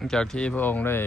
ลังจากที่พระองค์ได้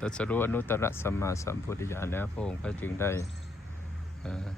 ตรัสรู้อนุตตรสัมมาสัมพุทธญาณแล้วพระองค์ก็จึงได้เอ่อ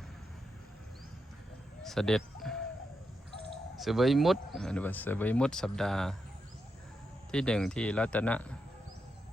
เสด็จเสวยมุตหรือว่าเสวยมุตสัปดาห์ที่หนึ่งที่รัตน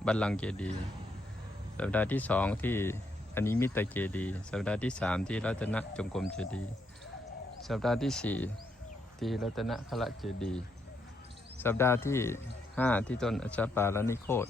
บัลลังก์เจดีย์สัปดาห์ที่สองที่อนิมิตเจดีย์สัปดาห์ที่สามที่รัตนจงกรมเจดีย์สัปดาห์ที่สี่ที่รัตนคละเจดีย์สัปดาห์ที่ ห้าที่ต้นอัชปาลนิโคต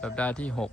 สัปดาห์ที่หก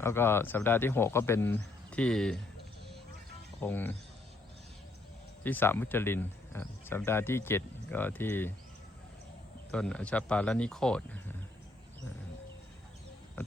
แล้วก็สัปดาห์ที่หกก็เป็นที่องค์ที่สามมุจลิน สัปดาห์ที่เจ็ดก็ที่ต้นอัชปาลนิโคต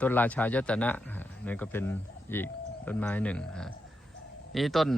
ต้นราชายตนะนี่ก็เป็นอีกต้นไม้หนึ่งอะ นี่ต้น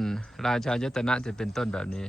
ราชายตนะจะเป็นต้นแบบนี้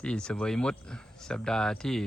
ที่เสวยมุตสัปดาห์ที่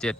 เจ็ด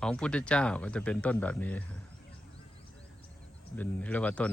ของพุทธเจ้าก็จะเป็นต้นแบบนี้ เป็นเรียกว่าต้น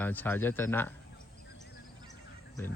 ราชายตนะ เป็น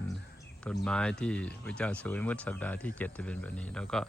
ต้นไม้ที่พระเจ้าเสวยมุตสัปดาห์ที่เจ็ดจะเป็นแบบนี้ แล้วก็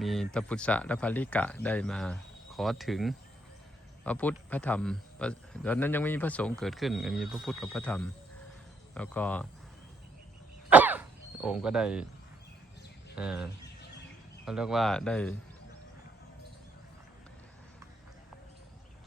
มีตปุษะและภริกะได้มาขอถึง พระพุทธพระธรรมตอนนั้นยังไม่มีพระสงฆ์เกิดขึ้นมีพระพุทธกับพระธรรม แล้วก็องค์ก็ได้เขาเรียกว่าได้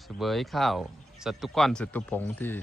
เสวยข้าวสัตตุก้อนสัตตุพงที่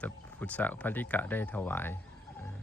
ตพุทธภริกะได้ถวายเอ่อ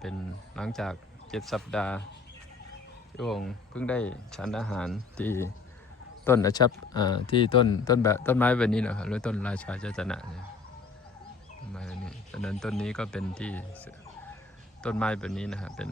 เป็นหลังจากเจ็ดสัปดาห์ที่องค์เพิ่งได้ฉันอาหารที่ ต้นอาชับที่ต้นต้นแบบต้นไม้แบบนี้นะครับหรือต้นราชาเจตนะเนี่ยต้นไม้แบบนี้ดังนั้นต้นนี้ก็เป็นที่ต้นไม้แบบนี้นะฮะเป็น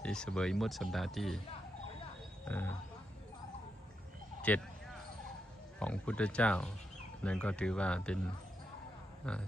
ที่เสวยมุดสัปดาห์ที่เจ็ดของพุทธเจ้า นั่นก็ถือว่าเป็น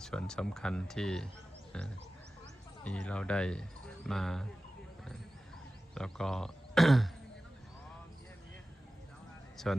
ส่วนสำคัญที่อ่าที่เราได้มาอ่าแล้วก็ส่วน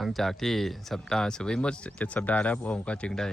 หลังจากที่สัปดาห์สุวิมุตเจ็ดสัปดาห์แล้วพระองค์ก็จึงได้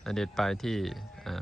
เสด็จไปที่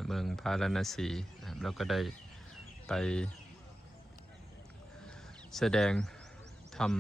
เมืองพาราณสีนะครับแล้วก็ได้ไปแสดงธรรม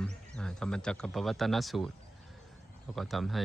ธรรมจักรปวัตนสูตร แล้วก็ทำให้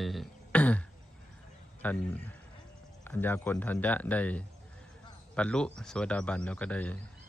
ท่านอัญญากลทัญญะได้บรรลุโสดาบันแล้วก็ได้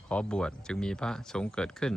ขอบวชจึงมีพระสงฆ์เกิดขึ้น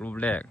รูปแรก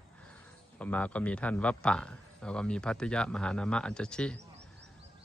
ต่อมาก็มีท่านวัปปะ แล้วก็มีพัทยะมหานามะอัญชชิ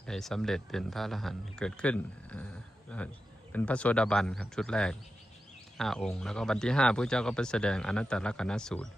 ได้สำเร็จเป็นพระอรหันต์เกิดขึ้น เป็นพระโสดาบันครับชุดแรกห้าองค์ แล้วก็วันที่ห้าพระเจ้าก็ไปแสดงอนัตตลกนสูตร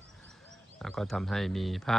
แล้วก็ทำให้มีพระ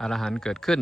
อรหันต์เกิดขึ้น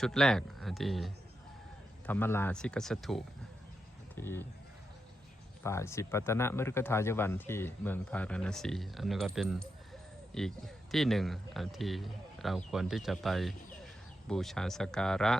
ชุดแรกที่ธรรมราชิกสถูปที่ป่าสิปตนะมฤคทายวันที่เมืองพาราณสี อันนั้นก็เป็น อีกที่หนึ่งที่เราควรที่จะไปบูชาสการะ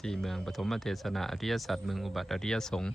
ที่เมืองปฐมเทศนาอริยสัจเมืองอุบัติอริยสงฆ์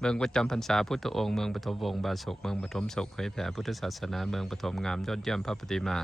เมืองประจำพรรษาพุทธองค์เมืองปฐมวงศ์บาศกเมืองปฐมศกเผยแผ่พุทธศาสนาเมืองปฐมงามยอดเยี่ยมพระปฏิมา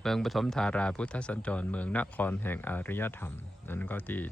เมืองปฐมธาราพุทธสัญจรเมืองนครแห่งอารยธรรม นั้นก็ที่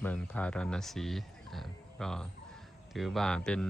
เมืองพาราณสีก็ถือว่าเป็น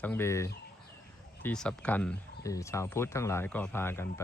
สังเวที่สำคัญ ที่ชาวพุทธทั้งหลายก็พากันไป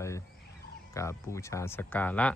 กราบบูชาสการะ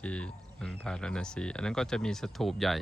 ที่เมืองพาราณสี อันนั้นก็จะมีสถูปใหญ่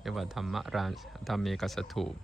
เรียกว่าธรรมราธรรมเมกสถูป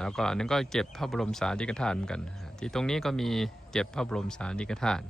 แล้วก็อันนั้นก็เก็บพระบรมสารีริกธาตุเหมือนกัน ที่ตรงนี้ก็มีเก็บพระบรมสารีริกธาตุ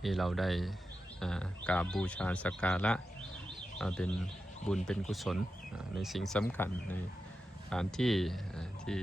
ที่เราได้กราบบูชาสการะเป็นบุญเป็นกุศลในสิ่งสำคัญในสถานที่ที่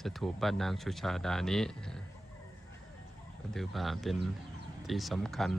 สถูปบ้านนางชุชาดานี้ถือว่าเป็นที่สำคัญ